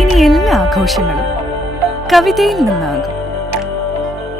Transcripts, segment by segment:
ഇനി എല്ലാ ആഘോഷങ്ങളും കവിതയിൽ നിന്നാകും.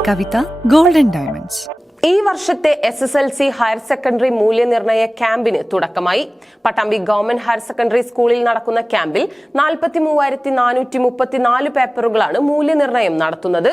കവിത ഗോൾഡൻ ഡയമണ്ട്സ് ഈ വർഷത്തെ S S L C higher secondary മൂല്യനിർണയ ക്യാമ്പിന് തുടക്കമായി. പട്ടാമ്പി ഗവൺമെന്റ് ഹയർ സെക്കൻഡറി സ്കൂളിൽ നടക്കുന്ന ക്യാമ്പിൽ നാൽപ്പത്തി മൂവായിരത്തി നാനൂറ്റി മുപ്പത്തിനാല് പേപ്പറുകളാണ് മൂല്യനിർണയം നടത്തുന്നത്.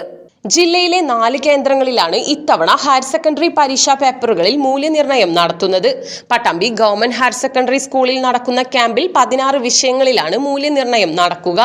ജില്ലയിലെ നാല് കേന്ദ്രങ്ങളിലാണ് ഇത്തവണ ഹയർ സെക്കൻഡറി പരീക്ഷാ പേപ്പറുകളിൽ മൂല്യനിർണയം നടത്തുന്നത്. പട്ടാമ്പി ഗവൺമെന്റ് ഹയർ സെക്കൻഡറി സ്കൂളിൽ നടക്കുന്ന ക്യാമ്പിൽ പതിനാറ് വിഷയങ്ങളിലാണ് മൂല്യനിർണയം നടക്കുക.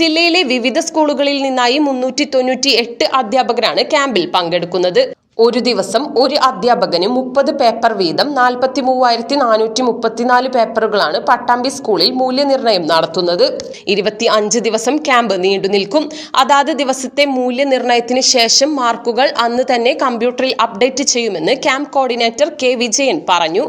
ജില്ലയിലെ വിവിധ സ്കൂളുകളിൽ നിന്നായി മുന്നൂറ്റി തൊണ്ണൂറ്റി എട്ട് അധ്യാപകരാണ് ക്യാമ്പിൽ പങ്കെടുക്കുന്നത്. ഒരു ദിവസം ഒരു അധ്യാപകന് മുപ്പത് പേപ്പർ വീതം നാൽപ്പത്തി മൂവായിരത്തി നാനൂറ്റി മുപ്പത്തിനാല് പേപ്പറുകളാണ് പട്ടാമ്പി സ്കൂളിൽ മൂല്യനിർണയം നടത്തുന്നത്. ഇരുപത്തി അഞ്ച് ദിവസം ക്യാമ്പ് നീണ്ടു നിൽക്കും. അതാത് ദിവസത്തെ മൂല്യനിർണയത്തിന് ശേഷം മാർക്കുകൾ അന്ന് തന്നെ കമ്പ്യൂട്ടറിൽ അപ്ഡേറ്റ് ചെയ്യുമെന്ന് ക്യാമ്പ് കോർഡിനേറ്റർ കെ വിജയൻ പറഞ്ഞു.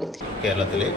കേരളത്തിലെ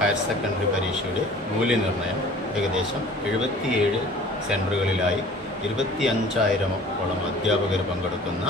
ഹയർ സെക്കൻഡറി പരീക്ഷയുടെ മൂല്യനിർണയം ഏകദേശം എഴുപത്തിയേഴ് സെന്ററുകളിലായി ഇരുപത്തി അഞ്ചായിരമോളം അധ്യാപകർ പങ്കെടുക്കുന്ന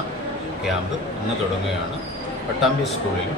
ക്യാമ്പ് ഇന്ന് തുടങ്ങുകയാണ്. പട്ടാമ്പി സ്കൂളിൽ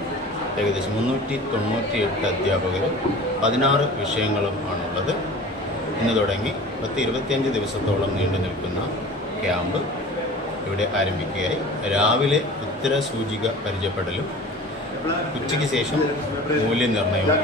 ഏകദേശം മുന്നൂറ്റി തൊണ്ണൂറ്റി എട്ട് അധ്യാപകർ പതിനാറ് വിഷയങ്ങളും ആണുള്ളത്. ഇന്ന് തുടങ്ങി പത്ത് ഇരുപത്തിയഞ്ച് ദിവസത്തോളം നീണ്ടു നിൽക്കുന്ന ക്യാമ്പ് ഇവിടെ ആരംഭിക്കുകയായി. രാവിലെ ഉത്തര സൂചിക പരിചയപ്പെടലും ഉച്ചയ്ക്ക് ശേഷം മൂല്യനിർണയവും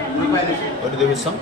ഒരു ദിവസം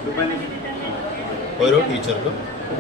ഓരോ ടീച്ചർക്കും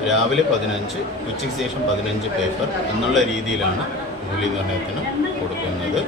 രാവിലെ പതിനഞ്ച് ഉച്ചയ്ക്ക് ശേഷം പതിനഞ്ച് പേപ്പർ എന്നുള്ള രീതിയിലാണ് മൂല്യനിർണയത്തിന് കൊടുക്കുന്നത്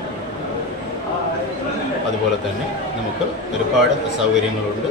അതുപോലെ തന്നെ നമുക്ക് ഒരുപാട് സൗകര്യങ്ങളുണ്ട്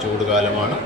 ചൂടുകാലമാണ്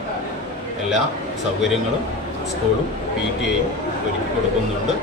എല്ലാ സൗകര്യങ്ങളും സ്കൂളും പി ടി എയും ഒരുക്കി കൊടുക്കുന്നുണ്ട്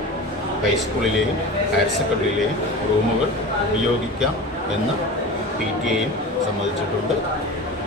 ഹൈസ്കൂളിലെയും ഹയർ സെക്കൻഡറിയിലെയും റൂമുകൾ ഉപയോഗിക്കാം എന്ന് പി ടി എയും സമ്മതിച്ചിട്ടുണ്ട്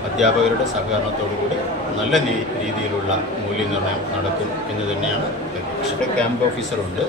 അധ്യാപകരുടെ സഹകരണത്തോടുകൂടി നല്ല രീതിയിലുള്ള മൂല്യനിർണയം നടക്കും എന്ന് തന്നെയാണ് പ്രതീക്ഷ ക്യാമ്പ് ഓഫീസറുണ്ട്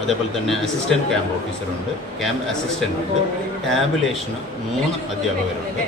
അതേപോലെ തന്നെ അസിസ്റ്റന്റ് ക്യാമ്പ് ഓഫീസറുണ്ട് ക്യാമ്പ് അസിസ്റ്റന്റ് ഉണ്ട്. ടാബുലേഷന് മൂന്ന് അധ്യാപകരുണ്ട്.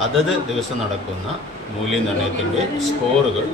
അതത് ദിവസം നടക്കുന്ന മൂല്യനിർണയത്തിന്റെ സ്കോറുകൾ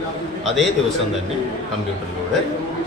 അതേ ദിവസം തന്നെ കമ്പ്യൂട്ടറിലൂടെ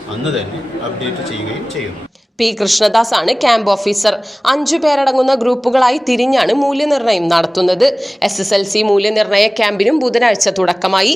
അന്ന് തന്നെ അപ്ഡേറ്റ് ചെയ്യുകയും ചെയ്യുന്നു. പി കൃഷ്ണദാസ് ആണ് ക്യാമ്പ് ഓഫീസർ അഞ്ചു പേരടങ്ങുന്ന ഗ്രൂപ്പുകളായി തിരിഞ്ഞാണ് മൂല്യനിർണയം നടത്തുന്നത്. എസ് എസ് എൽ സി മൂല്യനിർണയ ക്യാമ്പിനും ബുധനാഴ്ച തുടക്കമായി.